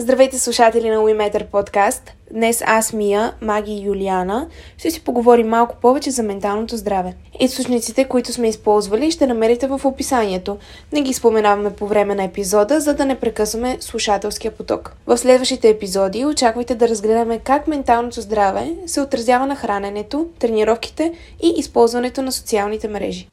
Здравейте слушатели на WeMeter подкаст. Днес аз, Мия, Маги и Юлиана ще си поговорим малко повече за менталното здраве. Източниците, които сме използвали, ще намерите в описанието. Не ги споменаваме по време на епизода, за да не прекъсваме слушателския поток. В следващите епизоди очаквайте да разгледаме как менталното здраве се отразява на храненето, тренировките и използването на социалните мрежи.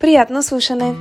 Приятно слушане!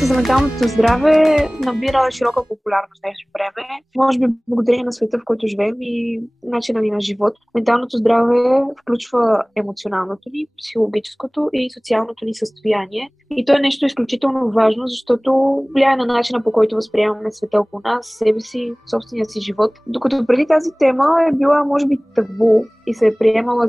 Темата за менталното здраве набира широка популярност в днешно време. Може би благодарение на света, в който живеем и начина ни на живот. Менталното здраве включва емоционалното ни, психологическото и социалното ни състояние. И то е нещо изключително важно, защото влияе на начина по който възприемаме света около нас, себе си, собствения си живот. Докато преди тази тема е била, може би, табу и се е приемала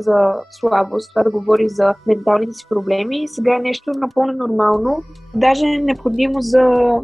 за слабост, това да говори за менталните си проблеми, сега е нещо напълно нормално. Даже не необходимо за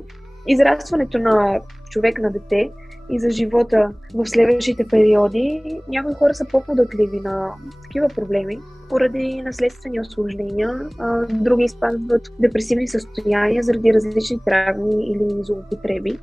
израстването на човек, на дете и за живота в следващите периоди. Някои хора са по-податливи на такива проблеми поради наследствени осложнения, други изпадат в депресивни състояния заради различни травми или злоупотреби.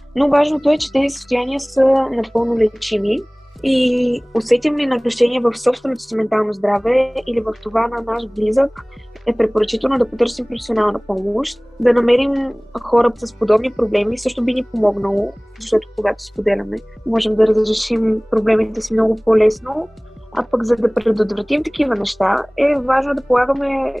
Но важното е, че тези състояния са напълно лечими и усетим ли нарушение в собственото си ментално здраве или в това на наш близък, е препоръчително да потърсим професионална помощ, да намерим хора с подобни проблеми, също би ни помогнало, защото когато споделяме, можем да разрешим проблемите си много по-лесно, а пък за да предотвратим такива неща, е важно да полагаме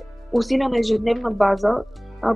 усилия на ежедневна база,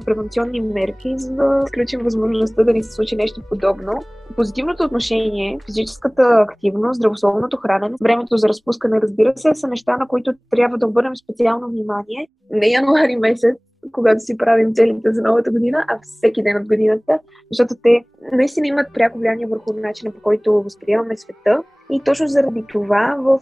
превенционни мерки, за да изключим възможността да ни се случи нещо подобно. Позитивното отношение, физическата активност, здравословното хранене, времето за разпускане, разбира се, са неща, на които трябва да обърнем специално внимание. Не януари месец, когато си правим целите за новата година, а всеки ден от годината, защото те наистина имат пряко влияние върху начина по който възприемаме света. И точно заради това в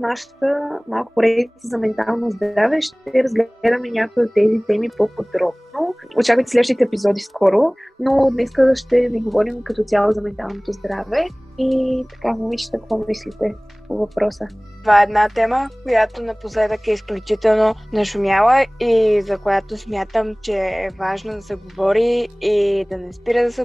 нашата малко поредица за ментално здраве ще разгледаме някои от тези теми по-подробно. Очаквайте следващите епизоди скоро, но днес ще ви говорим като цяло за менталното здраве. И така, момичета, какво мислите по въпроса? Това е една тема, която напоследък е изключително нашумяла и за която смятам, че е важно да се говори и да не спира да се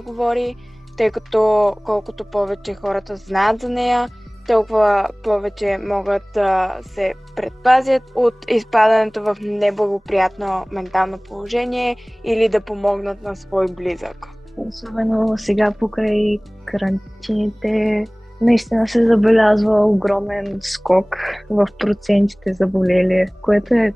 говори, тъй като колкото повече хората знаят за нея, толкова повече могат да се предпазят от изпадането в неблагоприятно ментално положение или да помогнат на свой близък. Особено сега покрай карантините, наистина се забелязва огромен скок в процентите заболели, което е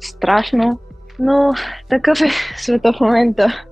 страшно, но такъв е света в момента.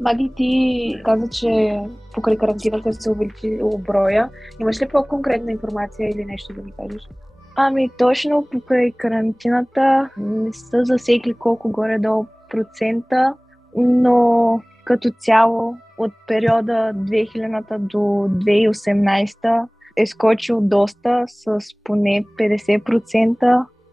Маги, ти каза, че покрай карантината се увеличи броя. Имаш ли по-конкретна информация или нещо да ми кажеш? Ами точно покрай карантината не са засекли колко горе-долу процента, но като цяло от периода 2000 до 2018 е скочил доста с поне 50%.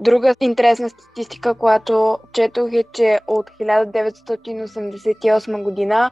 Друга интересна статистика, която четох е, че от 1988 година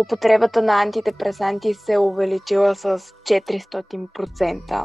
употребата на антидепресанти се е увеличила с 400%.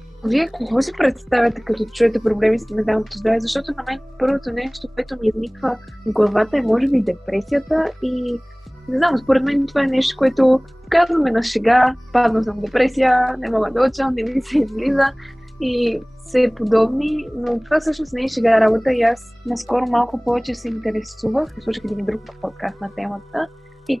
Вие какво си представяте, като чуете проблеми с менталното здраве? Защото на мен първото нещо, което ми изниква в главата е може би депресията и не знам, според мен това е нещо, което казваме на шега, падна съм депресия, не мога да учам, не ми се излиза и все подобни, но това всъщност не е шега работа и аз наскоро малко повече се интересувах, слушах един друг подкаст на темата и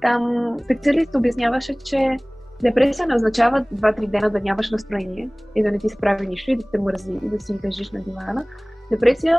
там специалист обясняваше, че депресия не означава 2-3 дена да нямаш настроение и да не ти се прави нищо и да те мързи и да си лежиш на дивана. Депресия,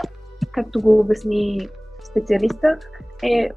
както го обясни специалиста, е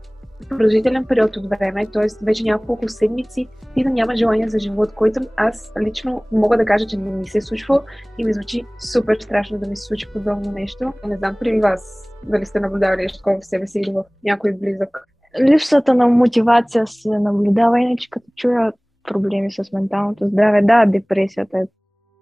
продължителен период от време, т.е. вече няколко седмици ти да няма желание за живот, който аз лично мога да кажа, че не ми се е случва и ми звучи супер страшно да ми се случи подобно нещо. Не знам при вас дали сте наблюдавали нещо такова в себе си или в някой близък. Липсата на мотивация се наблюдава, иначе като чуя проблеми с менталното здраве, да, депресията е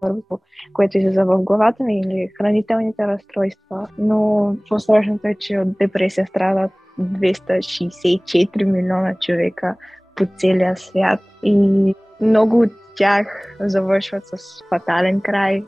първо, което излиза в главата ми или хранителните разстройства. Но по-страшното е, че от депресия страдат 264 милиона човека по целия свят и много от тях завършват с фатален край.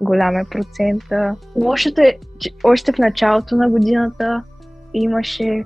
Голям е процента. Лошото е, че още в началото на годината имаше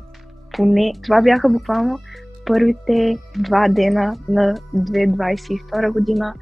поне, това бяха буквално първите два дена на 2022 година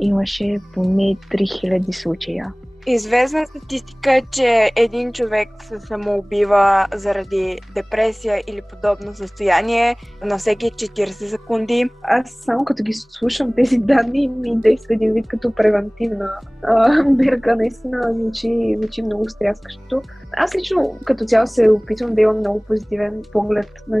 имаше поне 3000 случая. Известна статистика е, че един човек се самоубива заради депресия или подобно състояние на всеки 40 секунди. Аз само като ги слушам тези данни ми действа един вид като превентивна а, мерка. Наистина звучи, звучи много стряскащо. Аз лично като цяло се опитвам да имам много позитивен поглед на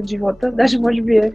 живота. Даже може би е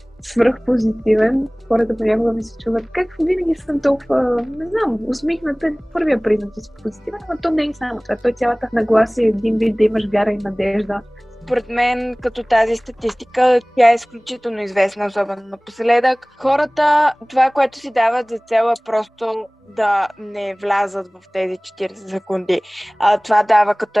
свръхпозитивен. Хората понякога ми се чуват как винаги съм толкова, не знам, усмихната. Първия признак, че си позитивен, но то не е само това. Той цялата нагласа е един вид да имаш вяра и надежда. Според мен, като тази статистика, тя е изключително известна, особено напоследък. Хората, това, което си дават за цел е просто да не влязат в тези 40 секунди. А, това дава като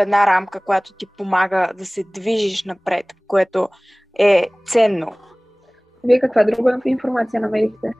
една рамка, която ти помага да се движиш напред, което е ценно. Вие каква друга информация намерихте?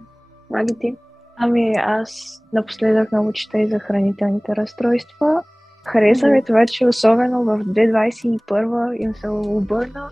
Маги ти? Ами аз напоследък много чета и за хранителните разстройства. Хареса ми това, че особено в 2021 им се обърна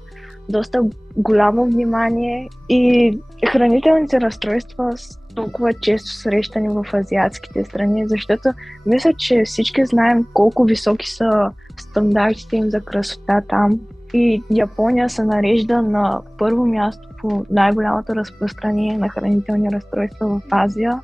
доста голямо внимание и хранителните разстройства са толкова често срещани в азиатските страни, защото мисля, че всички знаем колко високи са стандартите им за красота там и Япония се нарежда на първо място по най-голямото разпространение на хранителни разстройства в Азия.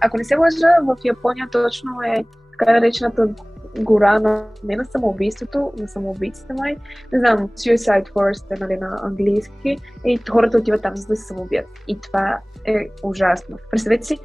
Ако не се лъжа, в Япония точно е така наречената гора на, не на самоубийството, на самоубийците май, не знам, Suicide Forest е нали, на английски и хората отиват там за да се самоубият. И това е ужасно. Представете си,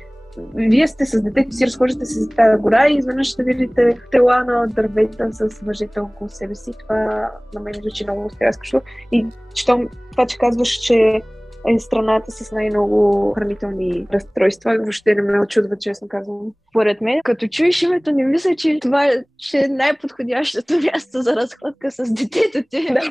вие сте с детето си, разхождате се за тази гора и изведнъж ще видите тела на дървета с въжета около себе си. Това на мен звучи много стряскащо. И щом това, че казваш, че е страната с най-много хранителни разстройства. Въобще не ме очудва, честно казвам. Поред мен, като чуеш името, не мисля, че това ще е най-подходящото място за разходка с детето ти. Да.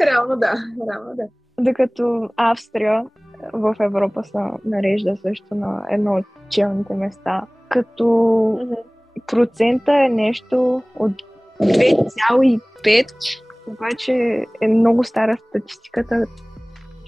Реално да. Реално да. Докато Австрия в Европа се нарежда също на едно от челните места. Като mm-hmm. процента е нещо от 2,5, обаче е много стара статистиката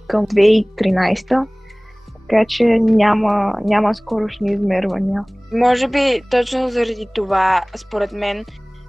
към 2013 така че няма, няма скорошни измервания. Може би точно заради това, според мен,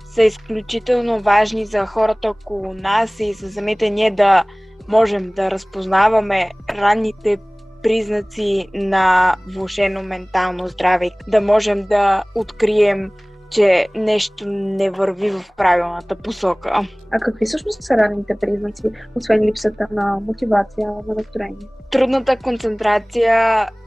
са изключително важни за хората около нас и за самите ние да можем да разпознаваме ранните признаци на влушено ментално здраве, да можем да открием че нещо не върви в правилната посока. А какви всъщност са ранните признаци, освен липсата на мотивация, на настроение? Трудната концентрация,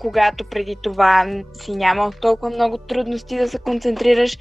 когато преди това си нямал толкова много трудности да се концентрираш,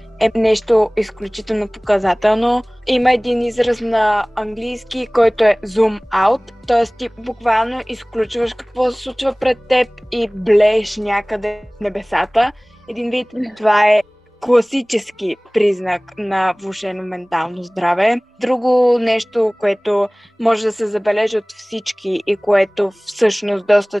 е нещо изключително показателно. Има един израз на английски, който е zoom out, т.е. ти буквално изключваш какво се случва пред теб и блееш някъде в небесата. Един вид, това е класически признак на влушено ментално здраве. Друго нещо, което може да се забележи от всички и което всъщност доста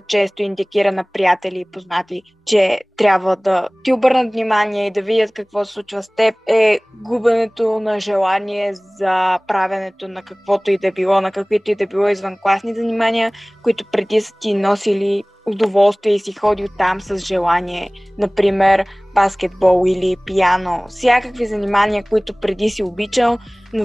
често индикира на приятели и познати, че трябва да ти обърнат внимание и да видят какво се случва с теб, е губенето на желание за правенето на каквото и да било, на каквито и да било извънкласни занимания, които преди са ти носили удоволствие и си ходил там с желание. Например, баскетбол или пиано. Всякакви занимания, които преди си обичал, но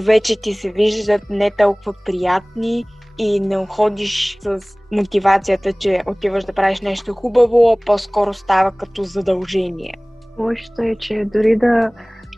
вече ти се виждат не толкова приятни и не уходиш с мотивацията, че отиваш да правиш нещо хубаво, а по-скоро става като задължение. Лошото е, че дори да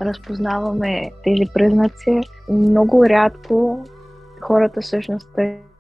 разпознаваме тези признаци, много рядко хората всъщност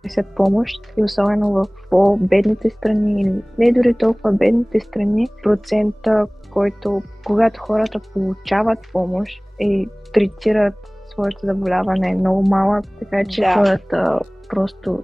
търсят помощ и особено в по-бедните страни или не дори толкова бедните страни, процента, който когато хората получават помощ и третират своето заболяване е много малък, така че да. хората просто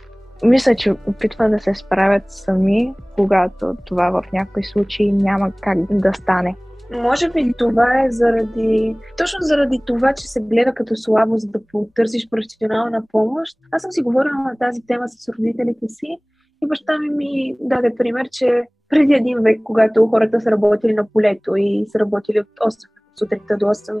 мисля, че опитват да се справят сами, когато това в някои случаи няма как да стане. Може би това е заради... Точно заради това, че се гледа като слабо, за да потърсиш професионална помощ. Аз съм си говорила на тази тема с родителите си и баща ми ми даде пример, че преди един век, когато хората са работили на полето и са работили от 8 сутринта до 8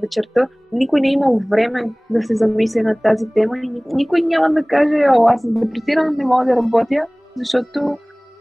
вечерта. Никой не е имал време да се замисли на тази тема и никой няма да каже, о, аз съм депресиран, не мога да работя, защото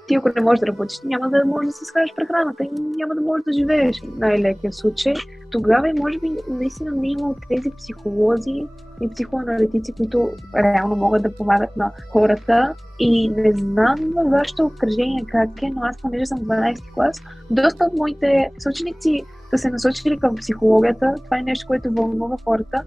ти ако не можеш да работиш, няма да можеш да се схванеш прехраната и няма да можеш да живееш. Най-лекия случай. Тогава и може би наистина не е имало тези психолози и психоаналитици, които реално могат да помагат на хората. И не знам във вашето обкръжение как е, но аз понеже съм 12 клас, доста от моите съученици да се насочили към психологията. Това е нещо, което вълнува хората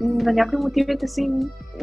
на някои мотивите си,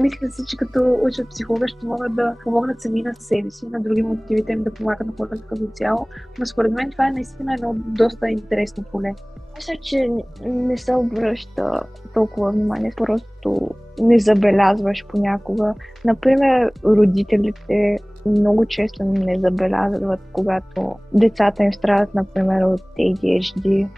мисля си, че като учат психолога ще могат да помогнат сами на себе си, на други мотивите им да помагат на хората като цяло. Но според мен това е наистина едно доста интересно поле. Мисля, че не се обръща толкова внимание, просто не забелязваш понякога. Например, родителите много често не забелязват, когато децата им страдат, например, от ADHD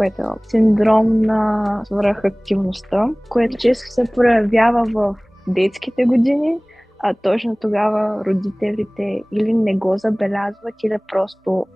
което е синдром на свръхактивността, което често се проявява в детските години, а точно тогава родителите или не го забелязват, или просто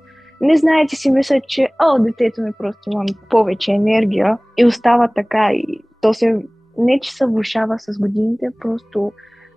не знаете си мислят, че о, детето ми просто има повече енергия и остава така и то се не, че се влушава с годините, просто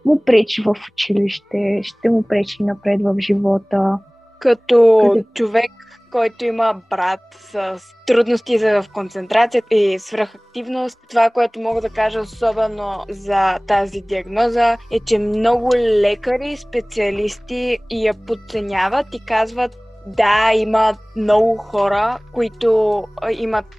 му пречи в училище, ще му пречи напред в живота. Като Къде... човек, който има брат с трудности за в концентрацията и свръхактивност. Това, което мога да кажа особено за тази диагноза е, че много лекари, специалисти я подценяват и казват да, има много хора, които имат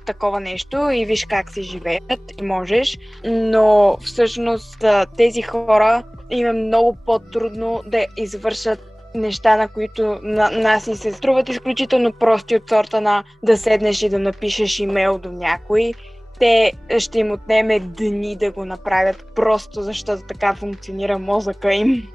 такова нещо и виж как се живеят и можеш, но всъщност тези хора им е много по-трудно да извършат неща, на които на нас ни се струват изключително прости от сорта на да седнеш и да напишеш имейл до някой. Те ще им отнеме дни да го направят, просто защото така функционира мозъка им.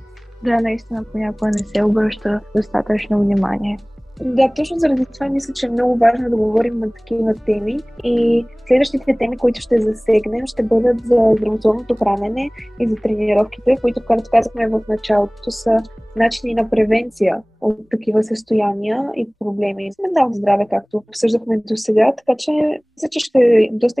Да, наистина понякога не се обръща достатъчно внимание. Да, точно заради това мисля, че е много важно да говорим на такива теми и следващите теми, които ще засегнем, ще бъдат за здравословното хранене и за тренировките, които, както казахме в началото, са начини на превенция от такива състояния и проблеми с ментално здраве, както обсъждахме до сега. Така че мисля, че ще е доста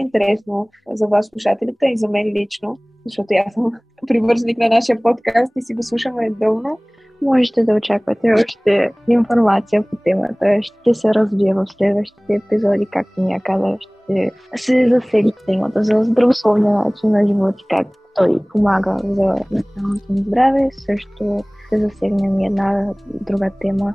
интересно за вас, слушателите, и за мен лично, защото аз съм привърженик на нашия подкаст и си го слушаме редовно можете да очаквате още информация по темата. Ще се развие в следващите епизоди, както я каза, ще се засегне темата за здравословния начин на живот и как той помага за менталното здраве. Също ще засегнем една друга тема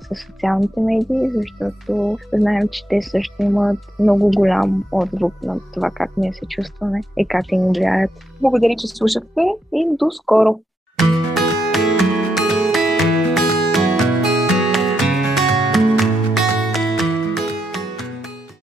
с социалните медии, защото знаем, че те също имат много голям отзвук на това как ние се чувстваме и как ни влияят. Благодаря, че слушахте и до скоро!